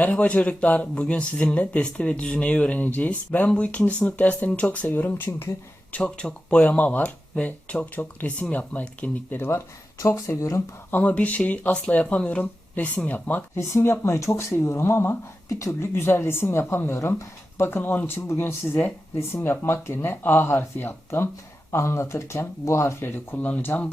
Merhaba çocuklar. Bugün sizinle deste ve düzineyi öğreneceğiz. Ben bu ikinci sınıf derslerini çok seviyorum çünkü çok çok boyama var ve çok çok resim yapma etkinlikleri var. Çok seviyorum ama bir şeyi asla yapamıyorum. Resim yapmak. Resim yapmayı çok seviyorum ama bir türlü güzel resim yapamıyorum. Bakın onun için bugün size resim yapmak yerine A harfi yaptım. Anlatırken bu harfleri kullanacağım.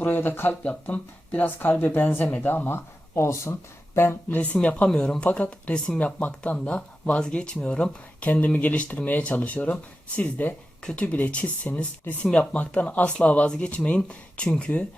Buraya da kalp yaptım. Biraz kalbe benzemedi ama olsun. Ben resim yapamıyorum fakat resim yapmaktan da vazgeçmiyorum. Kendimi geliştirmeye çalışıyorum. Siz de kötü bile çizseniz resim yapmaktan asla vazgeçmeyin. Çünkü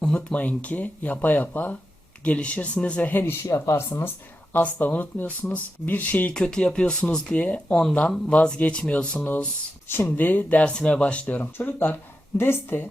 unutmayın ki yapa yapa gelişirsiniz ve her işi yaparsınız. Asla unutmuyorsunuz. Bir şeyi kötü yapıyorsunuz diye ondan vazgeçmiyorsunuz. Şimdi dersime başlıyorum. Çocuklar deste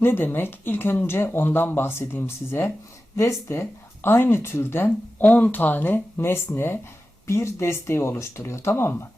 ne demek? İlk önce ondan bahsedeyim size. Deste aynı türden 10 tane nesne bir desteği oluşturuyor tamam mı?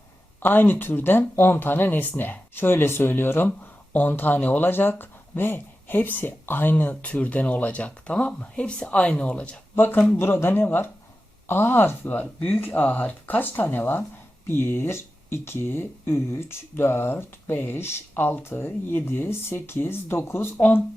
Aynı türden 10 tane nesne. Şöyle söylüyorum 10 tane olacak ve hepsi aynı türden olacak tamam mı? Hepsi aynı olacak. Bakın burada ne var? A harfi var. Büyük A harfi. Kaç tane var? 1, 2, 3, 4, 5, 6, 7, 8, 9, 10.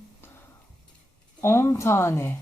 10 tane.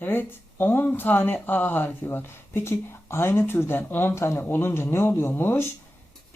Evet 10 tane A harfi var. Peki aynı türden 10 tane olunca ne oluyormuş?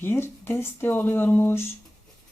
Bir deste oluyormuş.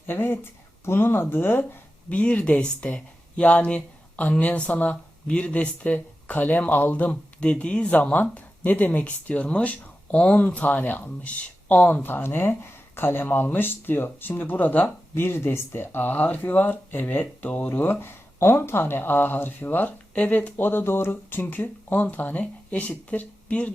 Evet bunun adı bir deste. Yani annen sana bir deste kalem aldım dediği zaman ne demek istiyormuş? 10 tane almış. 10 tane kalem almış diyor. Şimdi burada bir deste A harfi var. Evet doğru. 10 tane A harfi var. Evet o da doğru. Çünkü 10 tane eşittir bir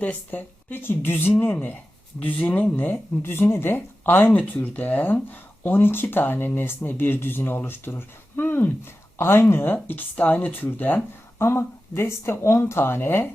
deste. Peki düzine ne? Düzine ne? Düzine de aynı türden 12 tane nesne bir düzine oluşturur. Hmm, aynı, ikisi de aynı türden ama deste 10 tane,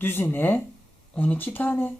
düzine 12 tane.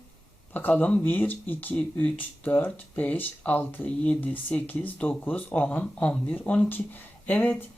Bakalım 1, 2, 3, 4, 5, 6, 7, 8, 9, 10, 11, 12. Evet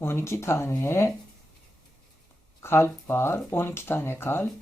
12 tane kalp var. 12 tane kalp.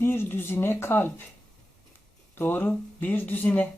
Bir düzine kalp. Doğru. Bir düzine.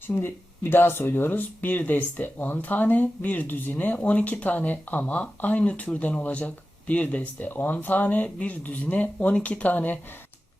Şimdi bir daha söylüyoruz. Bir deste 10 tane, bir düzine 12 tane ama aynı türden olacak. Bir deste 10 tane, bir düzine 12 tane.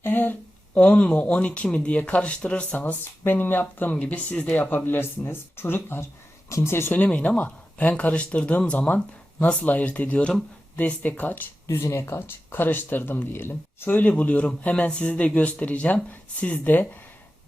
Eğer 10 mu 12 mi diye karıştırırsanız benim yaptığım gibi siz de yapabilirsiniz. Çocuklar kimseye söylemeyin ama ben karıştırdığım zaman nasıl ayırt ediyorum? Deste kaç, düzine kaç karıştırdım diyelim. Şöyle buluyorum. Hemen size de göstereceğim. Siz de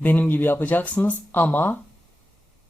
benim gibi yapacaksınız ama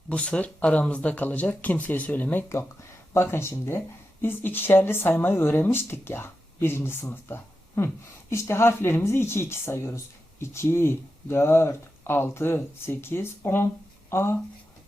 bu sır aramızda kalacak. Kimseye söylemek yok. Bakın şimdi biz ikişerli saymayı öğrenmiştik ya birinci sınıfta. Hı. İşte harflerimizi 2 2 sayıyoruz. 2, 4, 6, 8, 10. A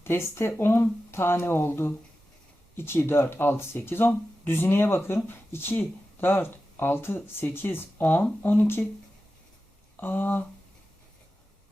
deste 10 tane oldu. 2, 4, 6, 8, 10. Düzineye bakıyorum. 2, 4, 6, 8, 10, 12. A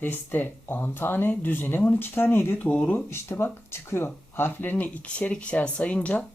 Deste 10 tane, düzine 12 taneydi. Doğru. İşte bak çıkıyor. Harflerini ikişer ikişer sayınca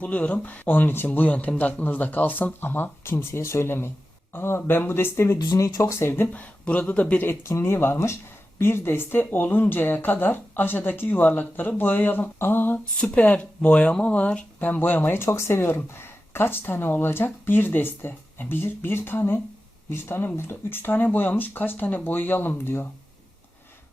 buluyorum. Onun için bu yöntem de aklınızda kalsın ama kimseye söylemeyin. Aa, ben bu deste ve düzineyi çok sevdim. Burada da bir etkinliği varmış. Bir deste oluncaya kadar aşağıdaki yuvarlakları boyayalım. Aa süper. Boyama var. Ben boyamayı çok seviyorum. Kaç tane olacak? Bir deste. E, bir, bir tane. Bir tane burada üç tane boyamış. Kaç tane boyayalım diyor.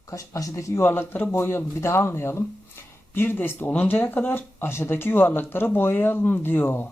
Kaç aşağıdaki yuvarlakları boyayalım. Bir daha anlayalım. Bir deste oluncaya kadar aşağıdaki yuvarlakları boyayalım diyor.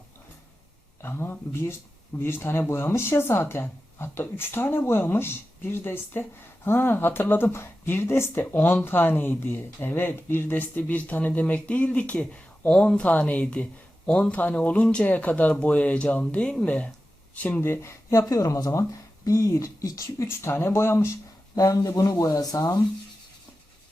Ama bir bir tane boyamış ya zaten. Hatta üç tane boyamış. Bir deste. Ha hatırladım. Bir deste on taneydi. Evet bir deste bir tane demek değildi ki. On taneydi. On tane oluncaya kadar boyayacağım değil mi? Şimdi yapıyorum o zaman. 1, 2, 3 tane boyamış. Ben de bunu boyasam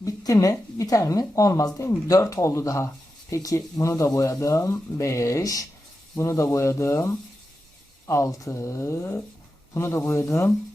bitti mi? Biter mi? Olmaz değil mi? 4 oldu daha. Peki bunu da boyadım. 5. Bunu da boyadım. 6. Bunu da boyadım.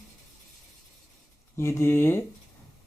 7.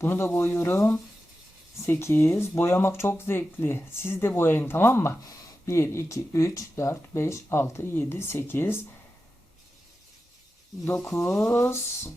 Bunu da boyuyorum. 8. Boyamak çok zevkli. Siz de boyayın tamam mı? 1, 2, 3, 4, 5, 6, 7, 8, 9,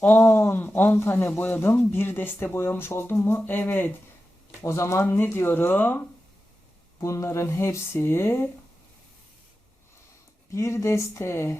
10. 10 tane boyadım. Bir deste boyamış oldum mu? Evet. O zaman ne diyorum? Bunların hepsi bir deste.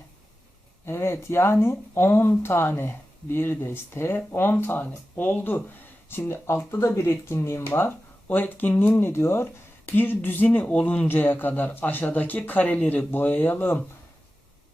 Evet yani 10 tane. Bir deste 10 tane. Oldu. Şimdi altta da bir etkinliğim var. O etkinliğim ne diyor? Bir düzini oluncaya kadar aşağıdaki kareleri boyayalım.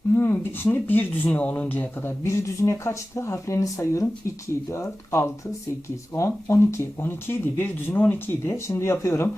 Hmm, şimdi bir düzine oluncaya kadar. Bir düzine kaçtı? Harflerini sayıyorum. 2, 4, 6, 8, 10, 12. 12 idi. Bir düzine 12 idi. Şimdi yapıyorum.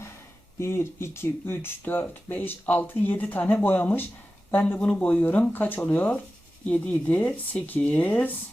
1, 2, 3, 4, 5, 6, 7 tane boyamış. Ben de bunu boyuyorum. Kaç oluyor? 7 idi. 8,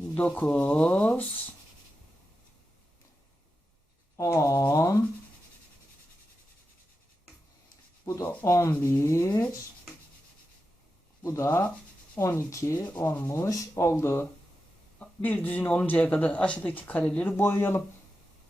9, 10, bu da 11, bu da 12 olmuş oldu. Bir düzine oluncaya kadar aşağıdaki kareleri boyayalım.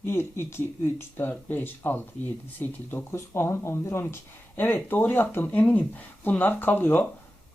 1, 2, 3, 4, 5, 6, 7, 8, 9, 10, 11, 12. Evet doğru yaptım eminim. Bunlar kalıyor.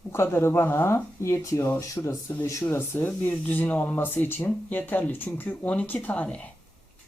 Bu kadarı bana yetiyor. Şurası ve şurası bir düzine olması için yeterli. Çünkü 12 tane.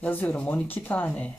Yazıyorum 12 tane.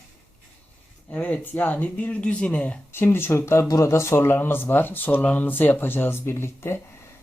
Evet yani bir düzine. Şimdi çocuklar burada sorularımız var. Sorularımızı yapacağız birlikte.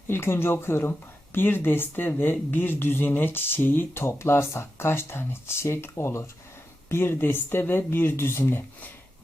İlk önce okuyorum. Bir deste ve bir düzine çiçeği toplarsak kaç tane çiçek olur? Bir deste ve bir düzine.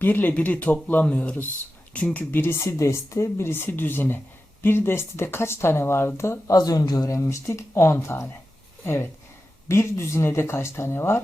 Birle biri toplamıyoruz. Çünkü birisi deste, birisi düzine. Bir destede kaç tane vardı? Az önce öğrenmiştik. 10 tane. Evet. Bir düzinede kaç tane var?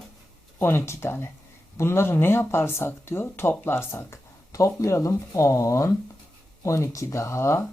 12 tane. Bunları ne yaparsak diyor? Toplarsak. Toplayalım 10, 12 daha.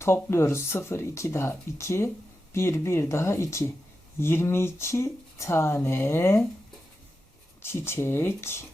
Topluyoruz 0, 2 daha 2, 1, 1 daha 2. 22 tane çiçek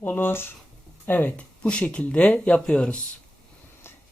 olur. Evet bu şekilde yapıyoruz.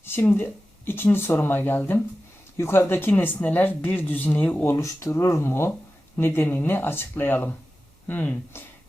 Şimdi ikinci soruma geldim. Yukarıdaki nesneler bir düzineyi oluşturur mu? Nedenini açıklayalım. Hmm.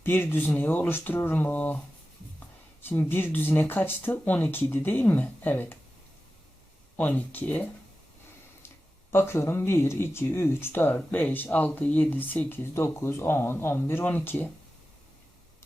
Bir düzineyi oluşturur mu? Şimdi bir düzine kaçtı? 12 idi değil mi? Evet. 12. Bakıyorum 1, 2, 3, 4, 5, 6, 7, 8, 9, 10, 11, 12.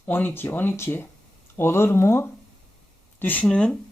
12, 12. Olur mu? Düşünün.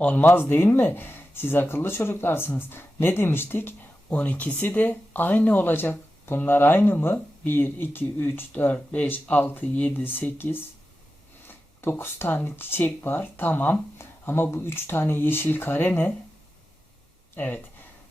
Olmaz değil mi? Siz akıllı çocuklarsınız. Ne demiştik? 12'si de aynı olacak. Bunlar aynı mı? 1, 2, 3, 4, 5, 6, 7, 8, 9 tane çiçek var. Tamam. Ama bu 3 tane yeşil kare ne? Evet.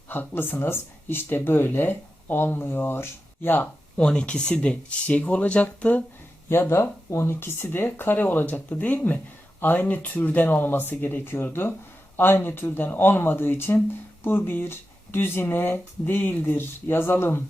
Haklısınız. İşte böyle olmuyor. Ya 12'si de çiçek olacaktı ya da 12'si de kare olacaktı değil mi? Aynı türden olması gerekiyordu. Aynı türden olmadığı için bu bir düzine değildir. Yazalım.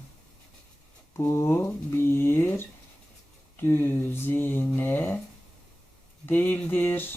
Bu bir düzine değildir.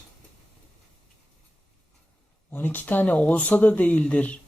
12 tane olsa da değildir.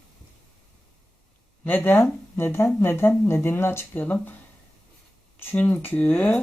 Neden? Neden? Neden? Nedenini açıklayalım. Çünkü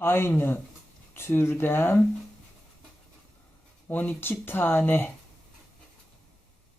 aynı türden 12 tane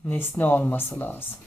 nesne olması lazım.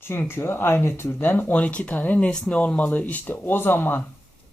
Çünkü aynı türden 12 tane nesne olmalı. İşte o zaman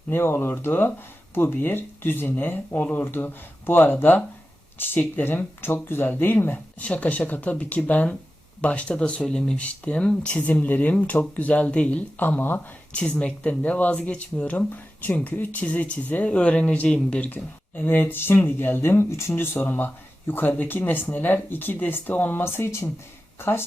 ne olurdu? Bu bir düzine olurdu. Bu arada çiçeklerim çok güzel değil mi? Şaka şaka tabii ki ben başta da söylemiştim. Çizimlerim çok güzel değil ama çizmekten de vazgeçmiyorum. Çünkü çize çize öğreneceğim bir gün. Evet şimdi geldim üçüncü soruma. Yukarıdaki nesneler iki deste olması için kaç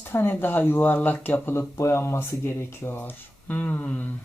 tane daha yuvarlak yapılıp boyanması gerekiyor? Hmm.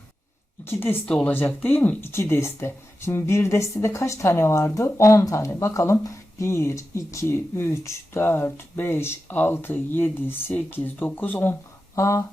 İki deste olacak değil mi? İki deste. Şimdi bir destede kaç tane vardı? 10 tane. Bakalım. 1, 2, 3, 4, 5, 6, 7, 8, 9, 10. Aa,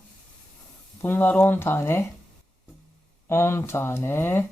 bunlar 10 tane. 10 tane.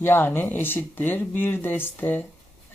Yani eşittir bir deste.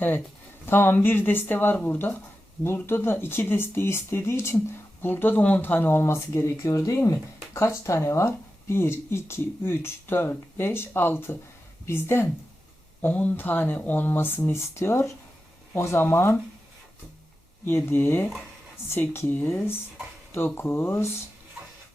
Evet. Tamam bir deste var burada. Burada da iki deste istediği için burada da 10 tane olması gerekiyor değil mi? Kaç tane var? 1, 2, 3, 4, 5, 6. Bizden 10 tane olmasını istiyor. O zaman 7, 8, 9,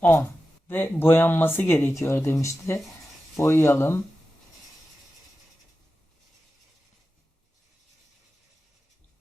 10 ve boyanması gerekiyor demişti. Boyayalım.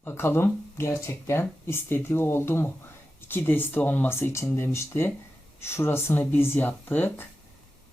Bakalım gerçekten istediği oldu mu? İki deste olması için demişti. Şurasını biz yaptık.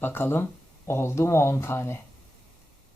Bakalım oldu mu 10 tane?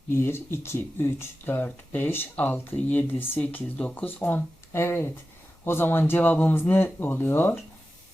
1, 2, 3, 4, 5, 6, 7, 8, 9, 10. Evet. O zaman cevabımız ne oluyor?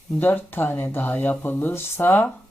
4 tane daha yapılırsa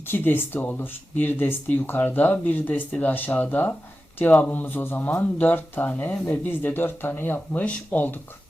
2 deste olur. Bir deste yukarıda, bir deste de aşağıda. Cevabımız o zaman 4 tane ve biz de 4 tane yapmış olduk.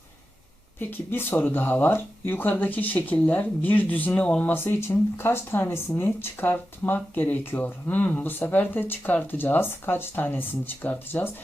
Peki bir soru daha var. Yukarıdaki şekiller bir düzine olması için kaç tanesini çıkartmak gerekiyor? Hmm, bu sefer de çıkartacağız. Kaç tanesini çıkartacağız?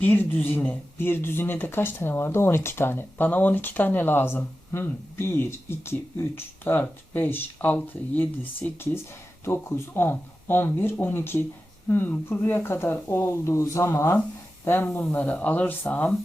Bir düzine. Bir düzinede kaç tane vardı? 12 tane. Bana 12 tane lazım. Hmm, 1, 2, 3, 4, 5, 6, 7, 8, 9, 10, 11, 12. Hmm, buraya kadar olduğu zaman ben bunları alırsam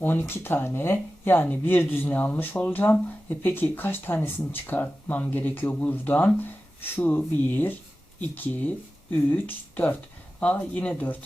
12 tane yani bir düzine almış olacağım. E peki kaç tanesini çıkartmam gerekiyor buradan? Şu 1, 2, 3, 4. Aa yine 4.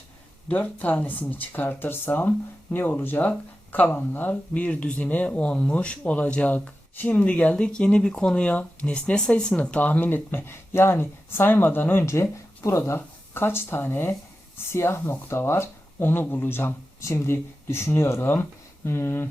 4 tanesini çıkartırsam ne olacak? Kalanlar bir düzine olmuş olacak. Şimdi geldik yeni bir konuya. Nesne sayısını tahmin etme. Yani saymadan önce burada kaç tane siyah nokta var onu bulacağım. Şimdi düşünüyorum. Hmm,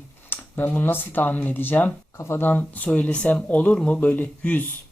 ben bunu nasıl tahmin edeceğim? Kafadan söylesem olur mu? Böyle 100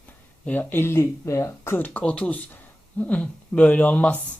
veya 50 veya 40, 30 Hmm, böyle olmaz.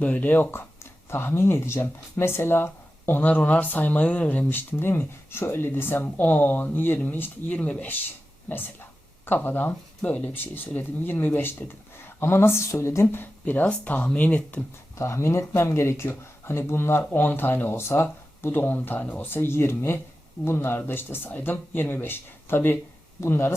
Böyle yok. Tahmin edeceğim. Mesela onar onar saymayı öğrenmiştim değil mi? Şöyle desem 10, 20, işte 25 mesela. Kafadan böyle bir şey söyledim. 25 dedim. Ama nasıl söyledim? Biraz tahmin ettim. Tahmin etmem gerekiyor. Hani bunlar 10 tane olsa, bu da 10 tane olsa 20. Bunları da işte saydım 25. Tabi bunları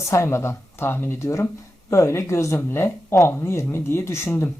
saymadan tahmin ediyorum. Böyle gözümle 10, 20 diye düşündüm.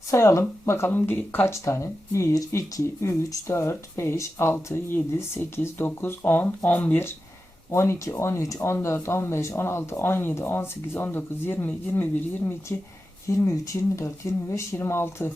Sayalım bakalım kaç tane? 1, 2, 3, 4, 5, 6, 7, 8, 9, 10, 11, 12, 13, 14, 15, 16, 17, 18, 19, 20, 21, 22, 23, 24, 25, 26.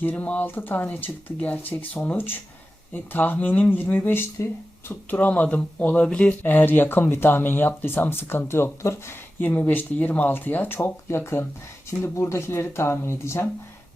26 tane çıktı gerçek sonuç. E, tahminim 25'ti. Tutturamadım. Olabilir. Eğer yakın bir tahmin yaptıysam sıkıntı yoktur. 25'te 26'ya çok yakın. Şimdi buradakileri tahmin edeceğim.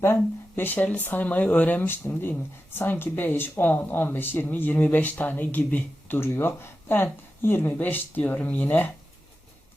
Ben beşerli saymayı öğrenmiştim değil mi? Sanki 5, 10, 15, 20, 25 tane gibi duruyor. Ben 25 diyorum yine.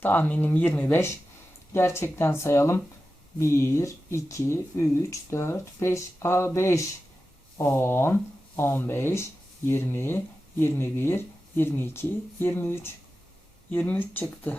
Tahminim 25. Gerçekten sayalım. 1, 2, 3, 4, 5, A 5, 10, 15, 20, 21, 22, 23. 23 çıktı.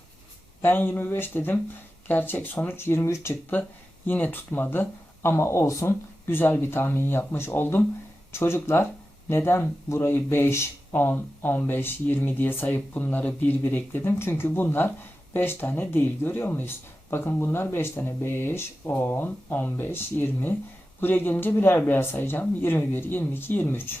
Ben 25 dedim. Gerçek sonuç 23 çıktı. Yine tutmadı. Ama olsun. Güzel bir tahmin yapmış oldum. Çocuklar neden burayı 5, 10, 15, 20 diye sayıp bunları bir bir ekledim? Çünkü bunlar 5 tane değil. Görüyor muyuz? Bakın bunlar 5 tane. 5, 10, 15, 20. Buraya gelince birer birer sayacağım. 21, 22, 23.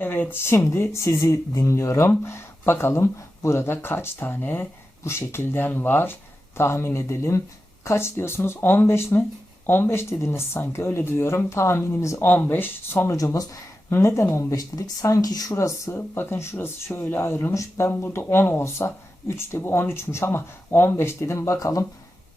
Evet şimdi sizi dinliyorum. Bakalım burada kaç tane bu şekilden var. Tahmin edelim. Kaç diyorsunuz? 15 mi? 15 dediniz sanki öyle diyorum. Tahminimiz 15. Sonucumuz neden 15 dedik? Sanki şurası bakın şurası şöyle ayrılmış. Ben burada 10 olsa 3 de bu 13'müş ama 15 dedim. Bakalım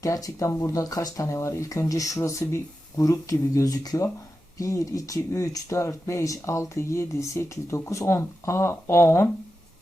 gerçekten burada kaç tane var? İlk önce şurası bir grup gibi gözüküyor. 1, 2, 3, 4, 5, 6, 7, 8, 9, 10. Aa 10,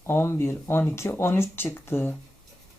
11, 12, 13 çıktı.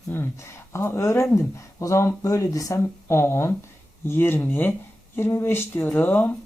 Hmm. Aa öğrendim. O zaman böyle desem 10, 20, 25 diyorum.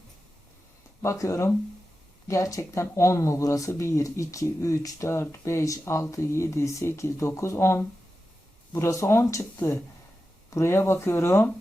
Bakıyorum. Gerçekten 10 mu burası? 1, 2, 3, 4, 5, 6, 7, 8, 9, 10. Burası 10 çıktı. Buraya bakıyorum.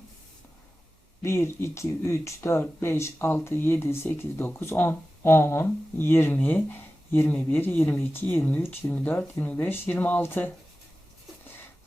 1, 2, 3, 4, 5, 6, 7, 8, 9, 10. 10, 20, 21, 22, 23, 24, 25, 26.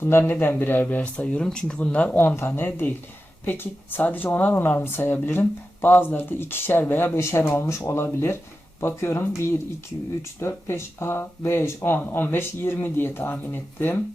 Bunlar neden birer birer sayıyorum? Çünkü bunlar 10 tane değil. Peki sadece onar onar mı sayabilirim? Bazıları da ikişer veya beşer olmuş olabilir. Bakıyorum 1, 2, 3, 4, 5, A, 5, 10, 15, 20 diye tahmin ettim.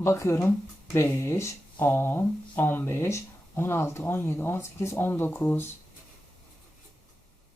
Bakıyorum 5, 10, 15, 16, 17, 18, 19.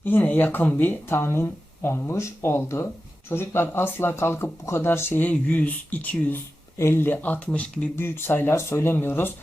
Yine yakın bir tahmin olmuş oldu. Çocuklar asla kalkıp bu kadar şeye 100, 200, 50, 60 gibi büyük sayılar söylemiyoruz.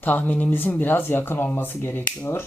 Tahminimizin biraz yakın olması gerekiyor.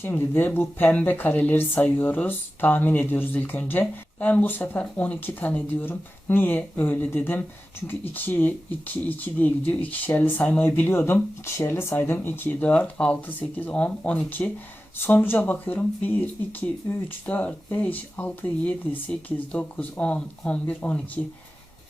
Şimdi de bu pembe kareleri sayıyoruz. Tahmin ediyoruz ilk önce. Ben bu sefer 12 tane diyorum. Niye öyle dedim? Çünkü 2, 2, 2 diye gidiyor. İkişerli saymayı biliyordum. İkişerli saydım. 2, 4, 6, 8, 10, 12. Sonuca bakıyorum. 1, 2, 3, 4, 5, 6, 7, 8, 9, 10, 11, 12.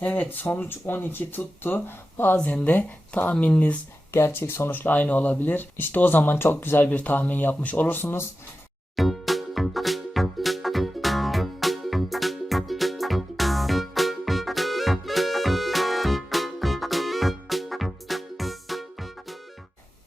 Evet sonuç 12 tuttu. Bazen de tahmininiz gerçek sonuçla aynı olabilir. İşte o zaman çok güzel bir tahmin yapmış olursunuz.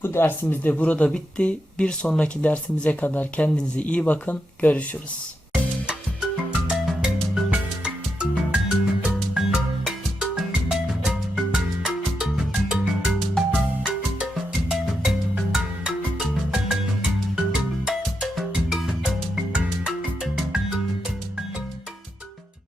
Bu dersimiz de burada bitti. Bir sonraki dersimize kadar kendinize iyi bakın. Görüşürüz.